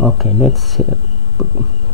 okay let's uh,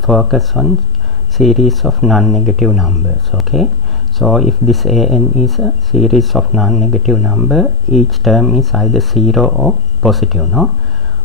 focus on series of non-negative numbers okay? So if this an is a series of non-negative number each term is either 0 or positive no?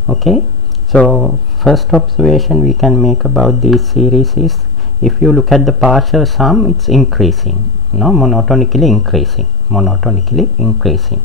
Okay? So first observation we can make about this series is if you look at the partial sum it's increasing no? Monotonically increasing monotonically increasing.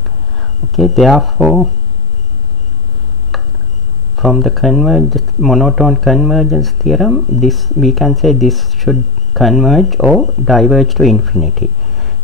Okay therefore from the converge monotone convergence theorem this we can say this should converge or diverge to infinity.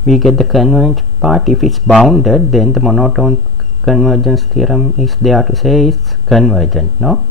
We get the converge part if it's bounded then the monotone convergence theorem is there to say it's convergent no?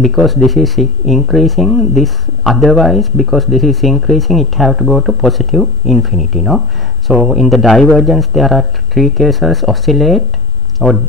Because this is increasing this otherwise because this is increasing it have to go to positive infinity no? So in the divergence there are three cases oscillate or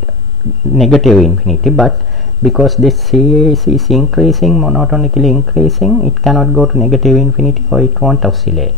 negative infinity but because this series is increasing monotonically increasing it cannot go to negative infinity or it won't oscillate.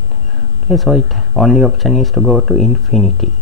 Okay so it only option is to go to infinity.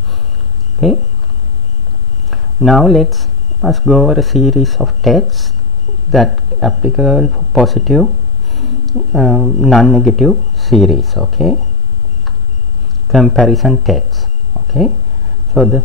Okay. Now let's let's go over a series of tests that applicable for positive um, non-negative series okay. Comparison tests okay. So the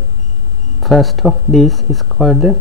first of these is called the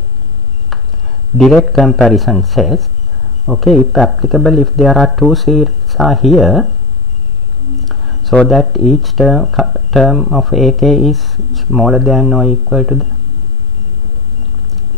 direct comparison says okay if applicable if there are two series are here so that each term, term of ak is smaller than or equal to the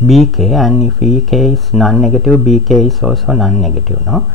bk and if ek is non-negative bk is also non-negative no?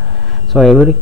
So every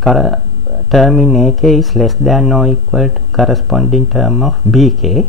term in ak is less than or equal to corresponding term of bk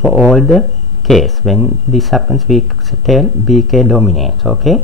for all the case when this happens we tell bk dominates okay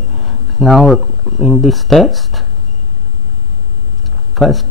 now in this test first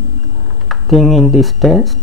thing in this test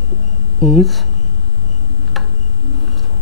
is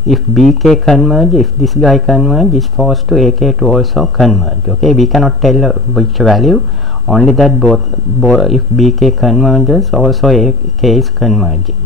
if bk converge if this guy converge is forced to ak to also converge okay? We cannot tell uh, which value. Only that both, both if bk converges also ak is converging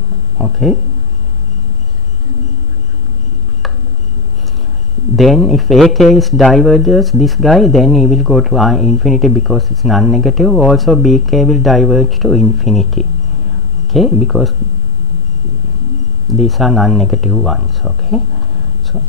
okay then if ak is diverges this guy then he will go to infinity because it's non-negative. Also bk will diverge to infinity. Okay because these are non-negative ones okay? So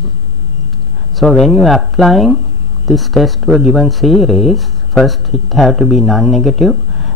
so when you applying this test to a given series first it have to be non-negative.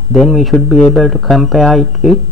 Then we should be able to compare it with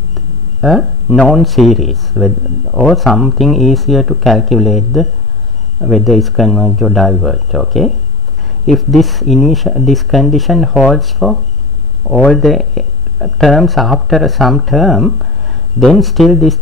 a known series with or something easier to calculate the whether it's converged or diverged okay? If this initial this condition holds for all the terms after some term then still this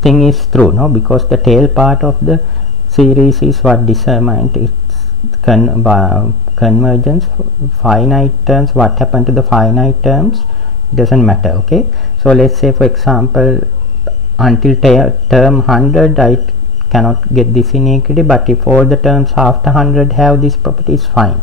thing is true no? Because the tail part of the series is what determined its con uh, convergence finite terms what happened to the finite terms doesn't matter okay? So let's say for example until term 100 I cannot get this inequality but if all the terms after 100 have this property is fine.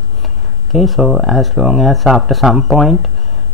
Okay so as long as after some point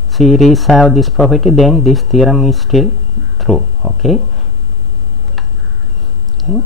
series have this property then this theorem is still true okay, okay.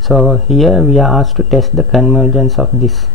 so here we are asked to test the convergence of this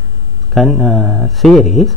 con uh, series.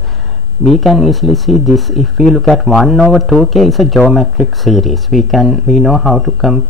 We can easily see this. If we look at 1 over 2k is a geometric series. We can we know how to come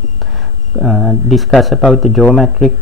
uh, discuss about the geometric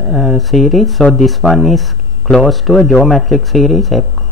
uh, series. So this one is close to a geometric series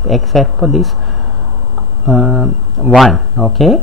except for this uh, one okay?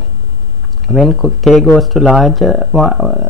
When k goes to larger uh,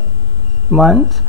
ones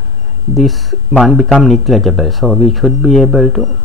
this one become negligible. So we should be able to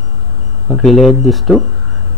relate this to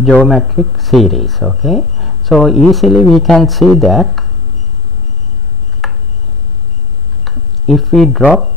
geometric series okay? So easily we can see that if we drop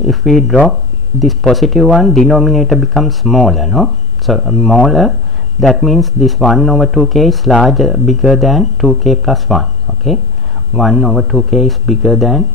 if we drop this positive one denominator becomes smaller no? So smaller that means this 1 over 2k is larger bigger than 2k plus 1 okay? 1 over 2k is bigger than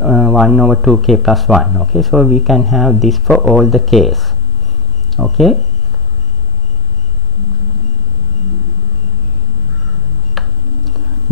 uh, 1 over 2k plus 1 okay? So we can have this for all the case okay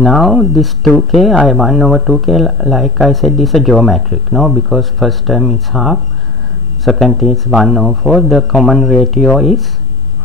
now this 2k I 1 over 2k like I said this is a geometric no? Because first term is half second is 1 over 4 the common ratio is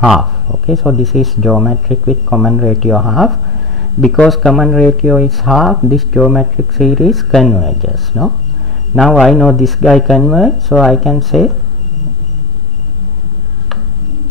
half okay? So this is geometric with common ratio half. Because common ratio is half this geometric series converges no? Now I know this guy converges so I can say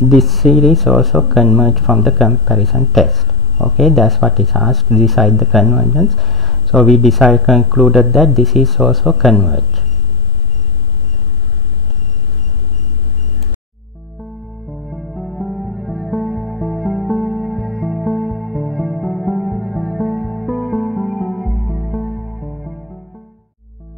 this series also converge from the comparison test okay that's what is asked. Decide the convergence. So we decide concluded that this is also converge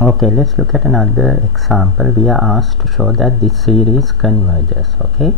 okay let's look at another example. We are asked to show that this series converges okay?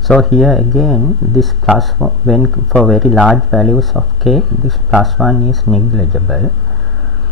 So here again this plus one, when for very large values of k this plus 1 is negligible.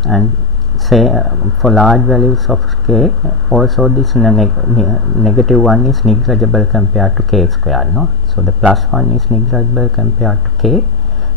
And say uh, for large values of k also this ne ne negative 1 is negligible compared to k squared no? So the plus 1 is negligible compared to k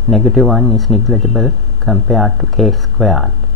negative 1 is negligible compared to k squared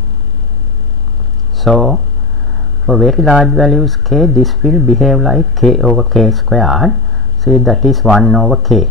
so for very large values k this will behave like k over k squared. See that is 1 over k.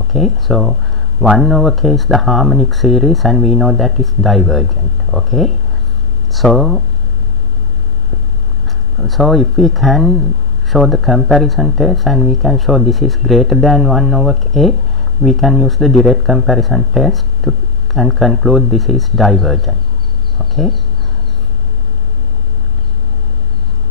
Okay? So 1 over k is the harmonic series and we know that is divergent. Okay? So so if we can show the comparison test and we can show this is greater than 1 over k we can use the direct comparison test to and conclude this is divergent. Okay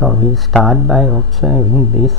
so we start by observing this.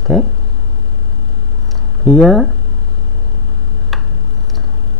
Okay. Here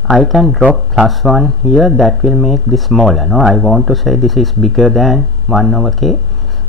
I can drop plus 1 here. That will make this smaller no? I want to say this is bigger than 1 over k.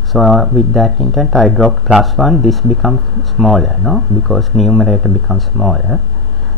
So uh, with that intent I drop plus 1 this becomes smaller no? Because numerator becomes smaller.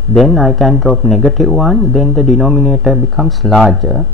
Then I can drop negative 1 then the denominator becomes larger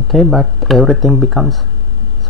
okay but everything becomes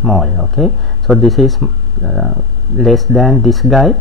small okay? So this is uh, less than this guy.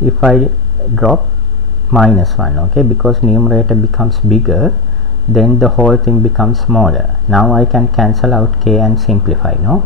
If I drop minus 1 okay? Because numerator becomes bigger then the whole thing becomes smaller. Now I can cancel out k and simplify no?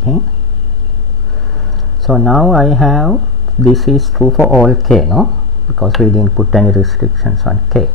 Okay. So now I have this is true for all k no because we didn't put any restrictions on k.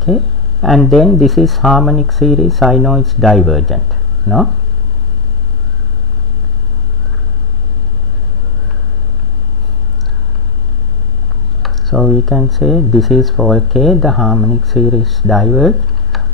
Okay and then this is harmonic series I know it's divergent no? So we can say this is for k the harmonic series diverge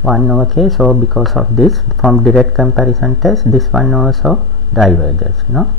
1 over k. So because of this from direct comparison test this one also diverges no?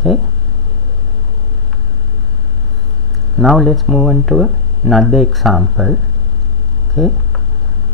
Okay now let's move on to another example. Okay.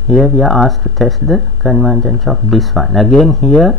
Here we are asked to test the convergence of this one. Again here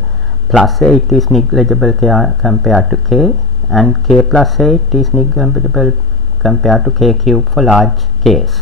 plus 8 is negligible compared to k and k plus 8 is negligible compared to k cube for large k's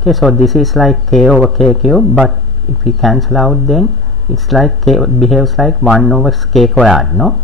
okay so this is like k over k cube but if we cancel out then it's like k behaves like 1 over k squared no?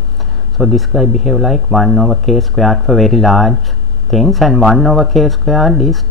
So this guy behave like 1 over k squared for very large things and 1 over k squared is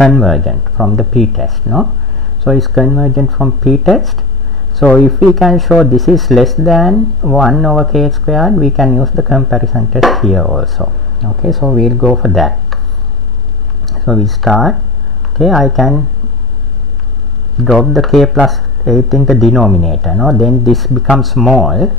convergent from the p-test no? So it's convergent from p-test so if we can show this is less than 1 over k squared we can use the comparison test here also. Okay so we'll go for that. So we start. Okay I can drop the k plus 8 in the denominator no? Then this becomes small.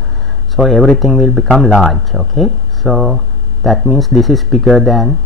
So everything will become large okay? So that means this is bigger than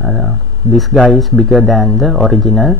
uh, this guy is bigger than the original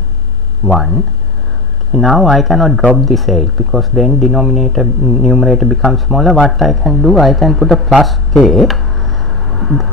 one. Now I cannot drop this 8 because then denominator numerator becomes smaller. What I can do I can put a plus k.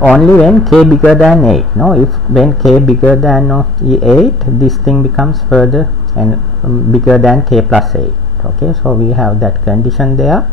Only when k bigger than 8 no? If when k bigger than uh, 8 this thing becomes further and um, bigger than k plus 8 okay? So we have that condition there.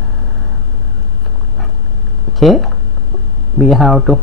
Okay we have to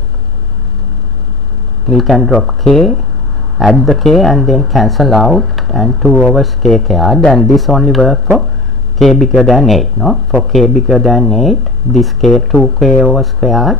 we can drop k add the k and then cancel out and 2 over k squared and this only work for k bigger than 8 no? For k bigger than 8 this k 2k over squared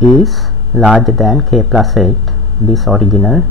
is larger than k plus 8 this original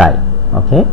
guy okay?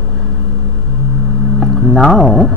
Now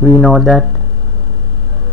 we know that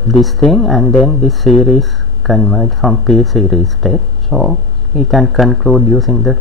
this thing and then this series converge from p series test so we can conclude using the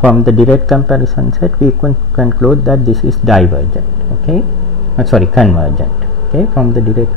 from the direct comparison set we can conclude that this is divergent okay? Uh, sorry convergent okay? From the direct